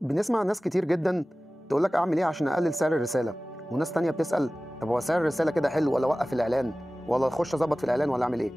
بنسمع ناس كتير جدا تقول لك أعمل إيه عشان أقلل سعر الرسالة؟ وناس تانية بتسأل طب هو سعر الرسالة كده حلو ولا اوقف الإعلان؟ ولا أخش أظبط في الإعلان ولا أعمل إيه؟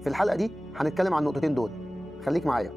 في الحلقة دي هنتكلم عن النقطتين دول. خليك معايا.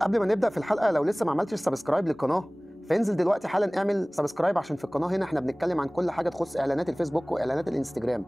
قبل ما نبدأ في الحلقة لو لسه ما عملتش subscribe للقناة فانزل دلوقتي حالا اعمل subscribe عشان في القناة هنا إحنا بنتكلم عن كل حاجة تخص إعلانات الفيسبوك وإعلانات الإنستجرام.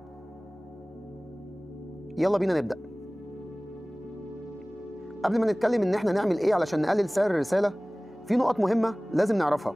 يلا بينا نبدأ. قبل ما نتكلم إن إحنا نعمل إيه علشان نقلل سعر الرسالة في نقط مهمة لازم نعرفها.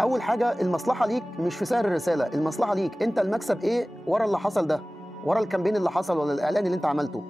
أول حاجة المصلحة ليك مش في سعر الرسالة المصلحة ليك. أنت المكسب إيه ورا اللي حصل ده؟ ورا الكامبين اللي حصل ولا الإعلان اللي أنت عملته؟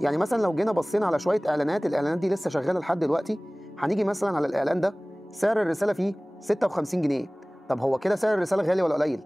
يعني مثلا لو جينا بصينا على شوية إعلانات الإعلانات دي لسه شغالة لحد دلوقتي. هنيجي مثلا على الإعلان ده سعر الرسالة فيه 56 جنيه. طب هو كده سعر الرسالة غالي ولا قليل؟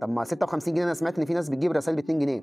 طب ما 56 جنيه أنا سمعت إن في ناس بتجيب رسائل ب 2 جنيه.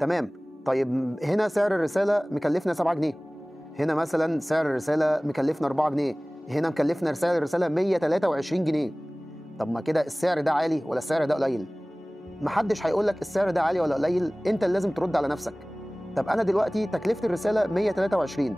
تمام. طيب هنا سعر الرسالة مكلفنا 7 جنيه. هنا مثلا سعر الرسالة مكلفنا 4 جنيه. هنا مكلفنا سعر الرسالة 123 جنيه. طب ما كده السعر ده عالي ولا السعر ده قليل؟ محدش هيقول لك السعر ده عالي ولا قليل أنت اللي لازم ترد على نفسك. طب أنا دلوقتي تكلفة الرسالة 123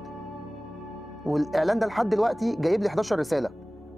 والإعلان ده لحد دلوقتي جايب لي 11 رسالة.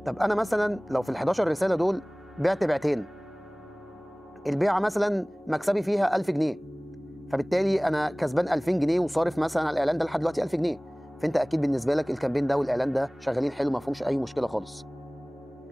طب أنا مثلا لو في ال 11 رسالة دول بعت بيعتين البيعة مثلا مكسبي فيها 1000 جنيه فبالتالي أنا كسبان 2000 جنيه وصارف مثلا على الإعلان ده لحد دلوقتي 1000 جنيه. فأنت أكيد بالنسبة لك الكامبين ده والإعلان ده شغالين حلو ما فيهمش أي مشكلة خالص.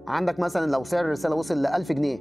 عندك مثلا لو سعر الرسالة وصل ل 1000 جنيه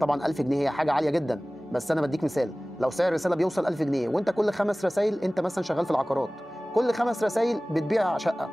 طبعا 1000 جنيه هي حاجة عالية جدا بس أنا بديك مثال لو سعر الرسالة بيوصل 1000 جنيه وأنت كل خمس رسائل أنت مثلا شغال في العقارات كل خمس رسائل بتبيع شقة.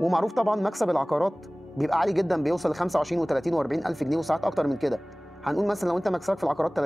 ومعروف طبعا مكسب العقارات بيبقى عالي جدا بيوصل ل 25 و30 و40 ألف جنيه وساعات أكتر من كده. هنقول مثلا لو أنت مكسبك في العقارات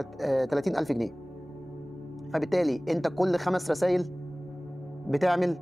30 ألف جنيه. فبالتالي أنت كل خمس رسائل بتعمل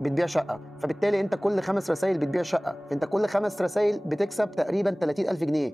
بتبيع شقة. فبالتالي أنت كل خمس رسائل بتبيع شقة. فأنت كل خمس رسائل بتكسب تقريبا 30 ألف جنيه.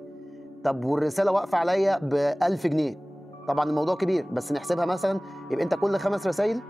طب والرسالة واقفة عليا ب 1000 جنيه. طبعا الموضوع كبير بس نحسبها مثلا يبقى أنت كل خمس رسائل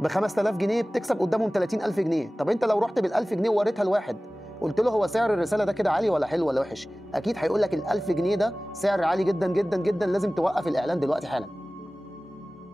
ب 5000 جنيه بتكسب قدامهم 30000 جنيه. طب أنت لو رحت بال 1000 جنيه ووريتها لواحد قلت له هو سعر الرسالة ده كده عالي ولا حلو ولا وحش؟ أكيد هيقول لك ال 1000 جنيه ده سعر عالي جدا جدا جدا لازم توقف الإعلان دلوقتي حالا.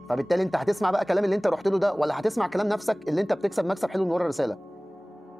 فبالتالي أنت هتسمع بقى كلام اللي أنت رحت له ده ولا هتسمع كلام نفسك اللي أنت بتكسب مكسب حلو من ورا الرسالة؟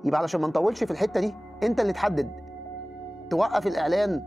يبقى علشان ما نطولش في الحتة دي أنت اللي تحدد. توقف الإعلان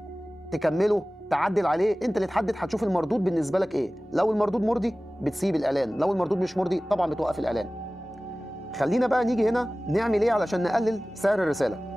تكمله تعدل عليه أنت اللي تحدد هتشوف المردود بالنسبة لك إيه. لو المردود مرضي بتسيب الإعلان. لو المردود مش مرضي طبعا بتوقف الإعلان. خلينا بقى نيجي هنا نعمل إيه علشان نقلل سعر الرسالة؟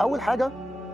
أول حاجة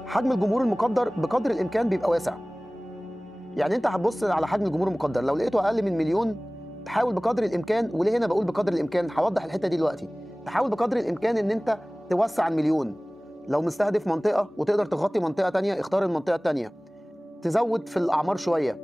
حجم الجمهور المقدر بقدر الإمكان بيبقى واسع. يعني أنت هتبص على حجم الجمهور المقدر لو لقيته أقل من مليون تحاول بقدر الإمكان وليه هنا بقول بقدر الإمكان؟ هوضح الحتة دي دلوقتي. تحاول بقدر الإمكان إن أنت توسع المليون. لو مستهدف منطقة وتقدر تغطي منطقة تانية اختار المنطقة التانية. تزود في الأعمار شوية.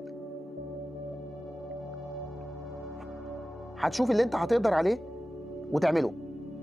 هتشوف اللي أنت هتقدر عليه وتعمله.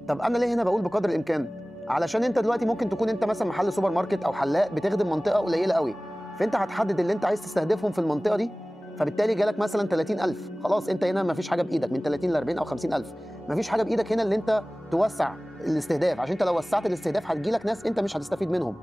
طب أنا ليه هنا بقول بقدر الإمكان؟ علشان انت دلوقتي ممكن تكون انت مثلا محل سوبر ماركت أو حلاق بتخدم منطقة قليلة قوي فانت هتحدد اللي انت عايز تستهدفهم في المنطقة دي فبالتالي جالك مثلا 30000 خلاص انت هنا مفيش حاجة بإيدك من 30 ل 40 أو 50000 مفيش حاجة بإيدك هنا اللي انت توسع الاستهداف. عشان انت لو وسعت الاستهداف هتجيلك ناس انت مش هتستفيد منهم.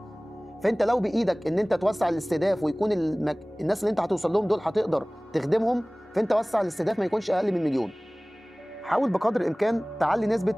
فانت لو بإيدك ان انت توسع الاستهداف ويكون المك... الناس اللي انت هتوصل لهم دول هتقدر تخدمهم فانت وسع الاستهداف ما يكونش أقل من مليون. حاول بقدر الإمكان تعلي نسبة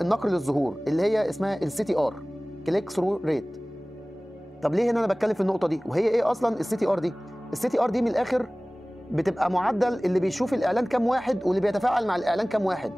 النقر للظهور اللي هي اسمها ال CTR click through rate طب ليه هنا أنا بتكلم في النقطة دي؟ وهي إيه أصلا ال CTR دي؟ ال CTR دي من الآخر بتبقى معدل اللي بيشوف الإعلان كام واحد واللي بيتفاعل مع الإعلان كام واحد.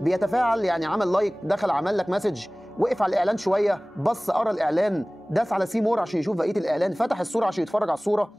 بيتفاعل يعني عمل like دخل عمل لك message وقف على الإعلان شوية بص قرا الإعلان داس على see more عشان يشوف بقية الإعلان فتح الصورة عشان يتفرج على الصورة.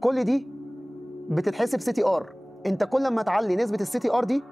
كل دي بتتحسب CTR أنت كل ما تعلي نسبة ال CTR دي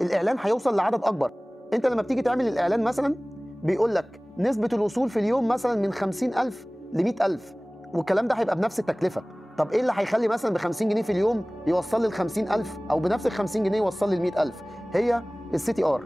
الإعلان هيوصل لعدد أكبر. أنت لما بتيجي تعمل الإعلان مثلا بيقول لك نسبة الوصول في اليوم مثلا من 50000 ل 100000 والكلام ده هيبقى بنفس التكلفة. طب إيه اللي هيخلي مثلا ب 50 جنيه في اليوم يوصل لي ل 50000 أو بنفس ال 50 جنيه يوصل لي ل 100000 هي ال CTR.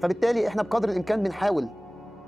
فبالتالي إحنا بقدر الإمكان بنحاول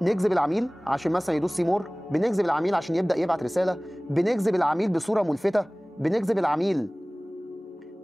نجذب العميل عشان مثلا يدوس see more بنجذب العميل عشان يبدأ يبعت رسالة بنجذب العميل بصورة ملفتة بنجذب العميل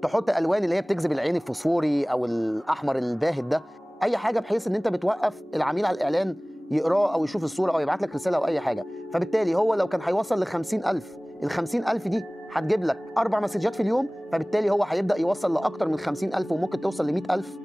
تحط ألوان اللي هي بتجذب العين الفوسفوري أو الأحمر الباهت ده أي حاجة بحيث إن أنت بتوقف العميل على الإعلان يقراه أو يشوف الصورة أو يبعت لك رسالة أو أي حاجة. فبالتالي هو لو كان هيوصل ل 50000 ال 50000 دي هتجيب لك أربع مسجات في اليوم فبالتالي هو هيبدأ يوصل لأكتر من 50000 وممكن توصل ل 100000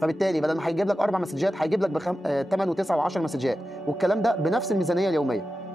فبالتالي بدل ما هيجيب لك أربع مسجات هيجيب لك بخم... آه 8 و9 و10 مسجات. والكلام ده بنفس الميزانية اليومية.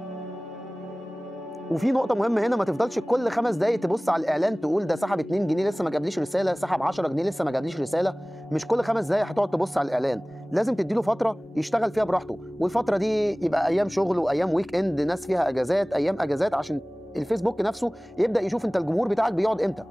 وفي نقطة مهمة هنا ما تفضلش كل خمس دقايق تبص على الإعلان تقول ده سحب 2 جنيه لسه ما جابليش رسالة، سحب 10 جنيه لسه ما جابليش رسالة، مش كل خمس دقايق هتقعد تبص على الإعلان، لازم تديله فترة يشتغل فيها براحته، والفترة دي يبقى أيام شغل وأيام weekend ناس فيها أجازات، أيام أجازات عشان الفيسبوك نفسه يبدأ يشوف أنت الجمهور بتاعك بيقعد إمتى.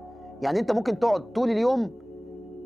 يعني أنت ممكن تقعد طول اليوم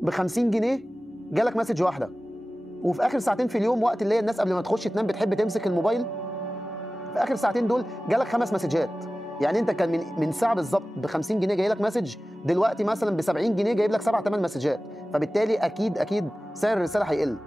ب 50 جنيه جالك message واحدة. وفي آخر ساعتين في اليوم وقت اللي هي الناس قبل ما تخش تنام بتحب تمسك الموبايل في آخر ساعتين دول جالك خمس مسجات. يعني أنت كان من من ساعة بالظبط ب 50 جنيه جاي لك message دلوقتي مثلا ب 70 جنيه جايب لك سبع ثمان مسجات. فبالتالي أكيد أكيد سعر الرسالة هيقل.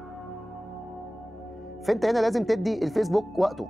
فأنت هنا لازم تدي الفيسبوك وقته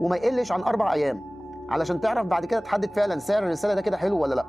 وما يقلش عن أربع أيام علشان تعرف بعد كده تحدد فعلا سعر الرسالة ده كده حلو ولا لأ.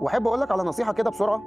وأحب أقول لك على نصيحة كده بسرعة.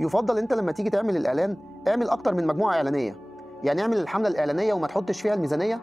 يفضل أنت لما تيجي تعمل الإعلان اعمل أكتر من مجموعة إعلانية. يعني اعمل الحملة الإعلانية وما تحطش فيها الميزانية؟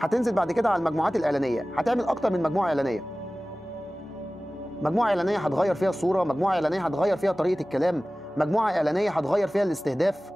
هتنزل بعد كده على المجموعات الإعلانية. هتعمل أكتر من مجموعة إعلانية. مجموعة إعلانية هتغير فيها الصورة مجموعة إعلانية هتغير فيها طريقة الكلام مجموعة إعلانية هتغير فيها الاستهداف.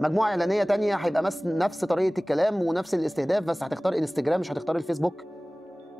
مجموعة إعلانية تانية هيبقى نفس طريقة الكلام ونفس الاستهداف بس هتختار انستجرام مش هتختار الفيسبوك.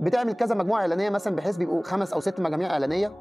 بتعمل كذا مجموعة إعلانية مثلا بحيث بيبقوا خمس أو ست مجاميع إعلانية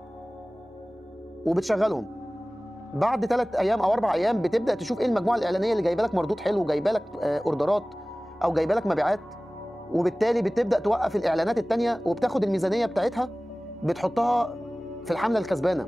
وبتشغلهم. بعد ثلاث أيام أو أربع أيام بتبدأ تشوف إيه المجموعة الإعلانية اللي جايبة لك مردود حلو جايبة لك آه، أوردرات أو جايبة لك مبيعات وبالتالي بتبدأ توقف الإعلانات التانية وبتاخد الميزانية بتاعتها بتحطها في الحملة الكسبانة.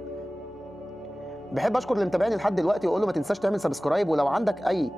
بحب أشكر اللي متابعني لحد دلوقتي وأقول له ما تنساش تعمل subscribe ولو عندك أي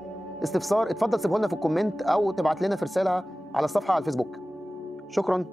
استفسار اتفضل سيبه لنا في ال comment أو تبعت لنا في رسالة على الصفحة على الفيسبوك. شكرا.